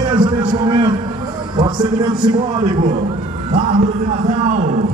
acesa neste momento. O acendimento simbólico árvore de Natal.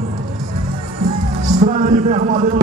Estrada de ferro Madeira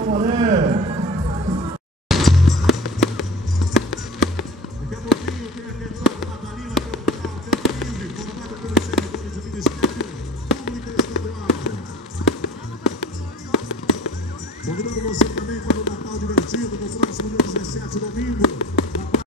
Estadual. Convidando você também para o Natal divertido no próximo dia 17, domingo.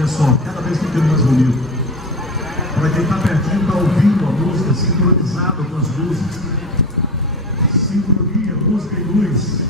Olha só, cada vez ficando mais bonito. Para quem está pertinho, está ouvindo a música, sincronizado com as luzes. Sincronia, música e luz.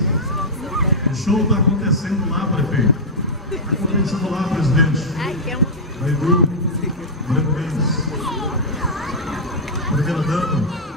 O show está acontecendo lá, prefeito. Está acontecendo lá, presidente. Que Vai, Edu. Breno Mendes. Primeira dama.